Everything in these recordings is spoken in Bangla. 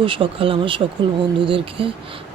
ও সকাল আমার সকল বন্ধুদেরকে।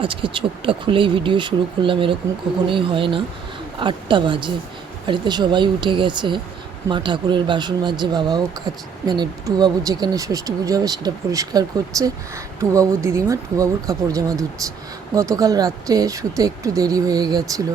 আজকে চোখটা খুলেই ভিডিও শুরু করলাম এরকম কখনোই হয় না। আটটা বাজে। বাড়িতে সবাই উঠে গেছে। মা ঠাকুরের বাসন মাজছে বাবাও কাজ মানে টুবাবুর যেখানে ষষ্ঠী পুজো হবে সেটা পরিষ্কার করছে। টুবাবুর দিদিমা টুবাবুর কাপড় জামা ধুচ্ছে। গতকাল রাত্রে শুতে একটু দেরি হয়ে গেছিল।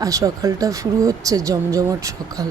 আর সকালটা শুরু হচ্ছে জমজমাট সকাল।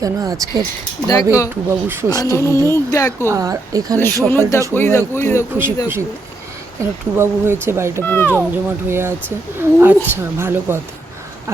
কেন আজকের হবে দেখো, টুবাবুর ষষ্ঠী। আর এখানে সকালটা শুরু হয় খুশি। খুশি কেন টুবাবু হয়েছে বাড়িটা পুরো জমজমাট হয়ে আছে। আচ্ছা ভালো কথা।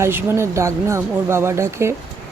আয়ুষ্মানের ডাক নাম ওর বাবা ডাকে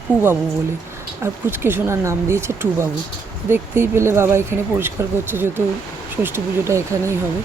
পুবাবু বলে। আর পুচকে সোনার নাম দিয়েছে টুবাবু। দেখতেই পেলে বাবা এখানে পরিষ্কার করছে যেহেতু ষষ্ঠী পুজোটা এখানেই হবে।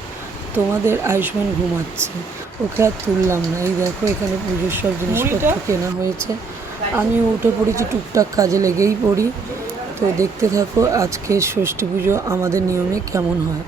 তোমাদের আয়ুষ্মান ঘুমাচ্ছে। ওকে আর তুললাম না। এই দেখো এখানে পুজোর সব জিনিসপত্র কেনা হয়েছে। আমিও উঠে পড়েছি টুকটাক কাজে লেগেই পড়ি। তো দেখতে থাকো আজকে ষষ্ঠী পুজো আমাদের নিয়মে কেমন হয়।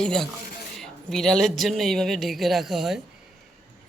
এই দেখো, বিড়ালের জন্য এইভাবে ডেকে রাখা হয়।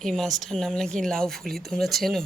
এই মাছটার নাম নাকি লাউ ফুলি, তোমরা চেনো?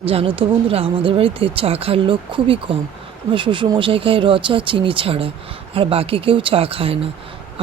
জানো তো বন্ধুরা, আমাদের বাড়িতে চা খাওয়ার লোক খুবই কম। আমার শ্বশুরমশাই খায় র চা চিনি ছাড়া, আর বাকি কেউ চা খায় না।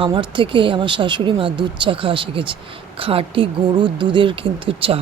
আমার থেকে আমার শাশুড়ি মা দুধ চা খাওয়া শিখেছে। খাঁটি গরুর দুধের কিন্তু চা।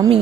আমি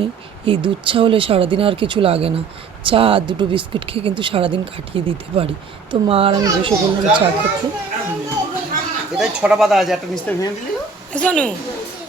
এই দুধ চা হলে সারাদিন আর কিছু লাগে না। চা আর দুটো বিস্কুট খেয়ে কিন্তু সারাদিন কাটিয়ে দিতে পারি। তো মা আর আমি বসে বললাম চা খেতে। ছটা পাতা আছে একটা নিচে ভেঙে দিলি। শোনু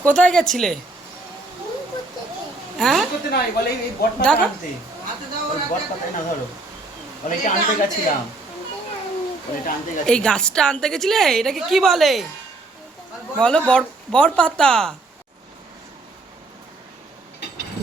কোথায় গেছিলে? হ্যাঁ? এই গাছটা আনতে গেছিলে? এটাকে কি বলে? বলো বর বর পাতা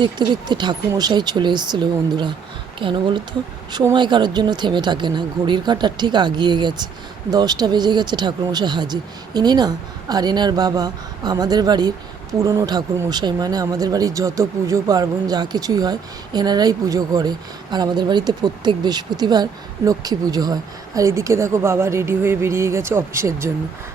দেখতে দেখতে ঠাকুমশাই চলে এসেছিল বন্ধুরা। কেন বলো তো? সময় কারোর জন্য থেমে থাকে না। ঘড়ির কাটার ঠিক আগিয়ে গেছে। দশটা বেজে গেছে ঠাকুরমশাই হাজির। ইনি না আর এনার বাবা আমাদের বাড়ির পুরনো ঠাকুরমশাই মানে আমাদের বাড়ির যত পুজো পার্বণ যা কিছুই হয় এনারাই পুজো করে। আর আমাদের বাড়িতে প্রত্যেক বৃহস্পতিবার লক্ষ্মী পুজো হয়। আর এদিকে দেখো বাবা রেডি হয়ে বেরিয়ে গেছে অফিসের জন্য।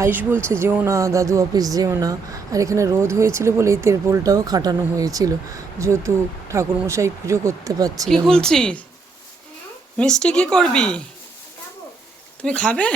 আয়ুষ বলছে যেও না দাদু অফিস যেও না। আর এখানে রোদ হয়েছিল বলে এই তেরপোলটাও খাটানো হয়েছিল। যেহেতু ঠাকুরমশাই পুজো করতে পারছি কি খুলছিস মিষ্টি কি করবি? তুমি খাবে?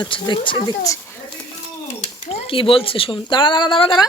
আচ্ছা দেখছি দেখছি। কি বলছে শোন? দাঁড়া দাঁড়া দাঁড়া দাঁড়া।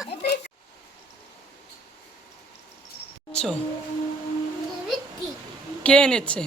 আচ্ছা। কে এনেছে?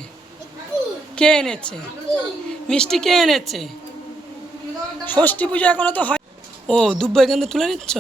কে এনেছে? মিষ্টি কে এনেছে? ষষ্ঠী পুজো এখনও তো হয় ও, দুব্ব এখান থেকে তুলে নিচ্ছ?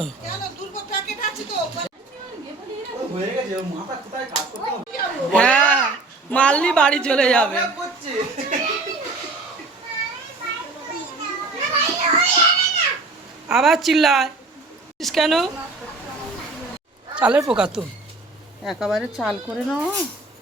হয়ে মারলি বাড়ি চলে যাবে। আবার চিল্লায়। কেন? চালের পোকা তো। একেবারে চাল করে নাও।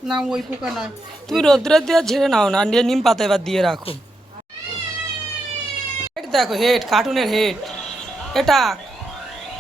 না ওই পোকা নয়। তুই রোদ্রে দিয়ে ঝেড়ে নাও না নিয়ে নিম পাতা এবার দিয়ে রাখো। হেড দেখো হেড কার্টুনের হেড। এটা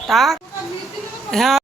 টাক হ্যাঁ।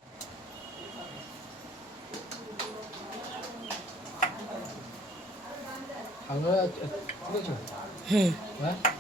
হুম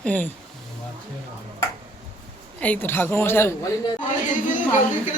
হুম এই তো ঠাকুরমশাই।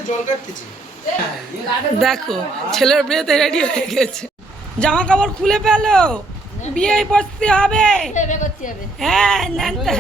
জল কাটতেছি দেখো, ছেলের বিয়েতে রেডি হয়ে গেছে। জামা কাপড় খুলে পেল বিয়ে বসতে হবে। হ্যাঁ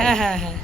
হ্যাঁ হ্যাঁ হ্যাঁ।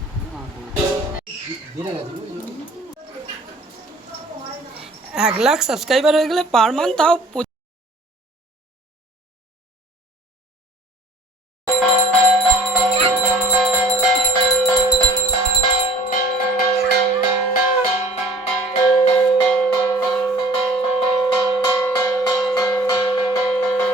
এক লাখ সাবস্ক্রাইবার হয়ে গেলে পার মান্থ তাও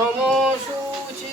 নম শুচি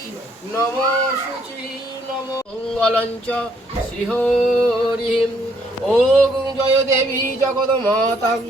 নম শুচি নম মঙ্গলঞ্চ শ্রীহরিম ওম জয় দেবী জগদমাতাম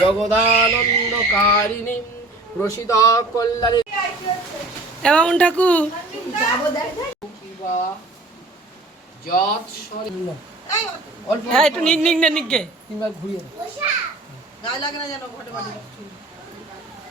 জগদানন্দকারিণী প্রসিদ কল্যাণী এমন ঠাকুর হ্যাঁ একটু নিক নিক না নিকে তিনবার ঘুরিয়ে গায়ে লাগে না যেন ঘটে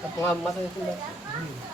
তোমার মাথায় তিনবার ঘুরিয়ে দাও।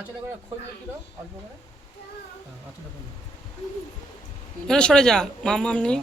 আঁচলে করে খই অল্প করে? হ্যাঁ আঁচলে করে এখানে সরে যা মাম নেই